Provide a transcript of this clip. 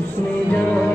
It's Snejo.